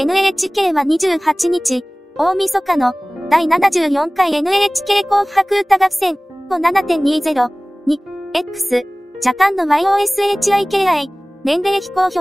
NHK は28日、大晦日の第74回 NHK 紅白歌合戦57.20に X、ジャパンの YOSHIKI 年齢非公表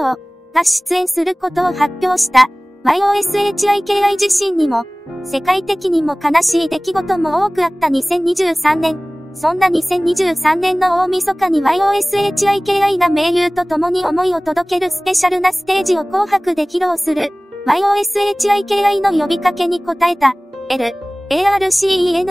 が出演することを発表した YOSHIKI 自身にも世界的にも悲しい出来事も多くあった2023年。そんな2023年の大晦日に YOSHIKI が名優と共に思いを届けるスペシャルなステージを紅白で披露する YOSHIKI の呼びかけに応えた L、ARCENCIEL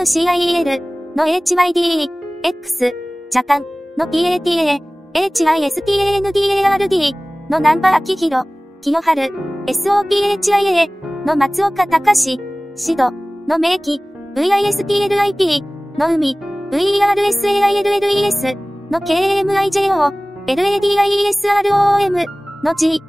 の HYDE、X、ジャパンの PATA、HISPANDARD のナンバーキヒロ、清春、SOPHIA の松岡隆シドの名機、VISPLIP の海、VERSAILLES の KMIJO、LADIESROM の G、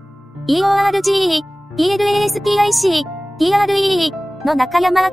EORGE、PLASTIC、TRE の中山明、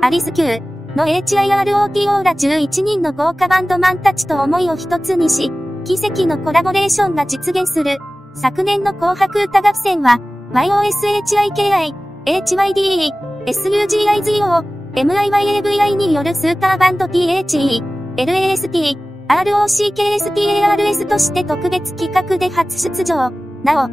アリス Q の HIROTO ら11人の豪華バンドマンたちと思いを一つにし、奇跡のコラボレーションが実現する。昨年の紅白歌合戦は、YOSHIKI、HYDE、SUGIZO、MIYAVI によるスーパーバンド THE、LAST、ROCKSTARS として特別企画で初出場。なお、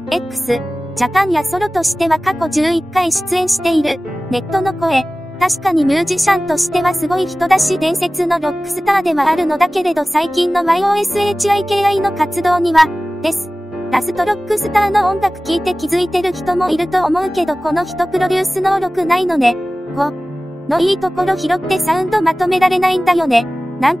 X、ジャパンやソロとしては過去11回出演している。ネットの声。確かにミュージシャンとしてはすごい人だし伝説のロックスターではあるのだけれど最近の YOSHIKI の活動には、です。ラストロックスターの音楽聴いて気づいてる人もいると思うけどこの人プロデュース能力ないのね。5のいいところ拾ってサウンドまとめられないんだよね。なん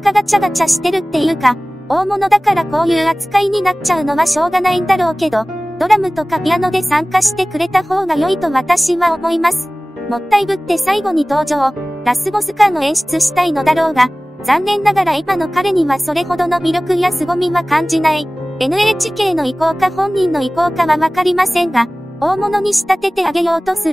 かガチャガチャしてるっていうか、大物だからこういう扱いになっちゃうのはしょうがないんだろうけど、ドラムとかピアノで参加してくれた方が良いと私は思います。もったいぶって最後に登場、ラスボス感を演出したいのだろうが、残念ながら今の彼にはそれほどの魅力や凄みは感じない。NHK の意向か本人の意向かはわかりませんが、大物に仕立ててあげようとす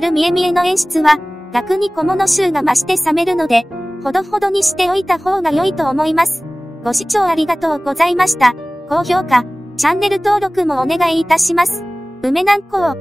る見え見えの演出は、逆に小物臭が増して冷めるので、ほどほどにしておいた方が良いと思います。ご視聴ありがとうございました。高評価、チャンネル登録もお願いいたします。梅南港